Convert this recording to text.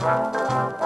Música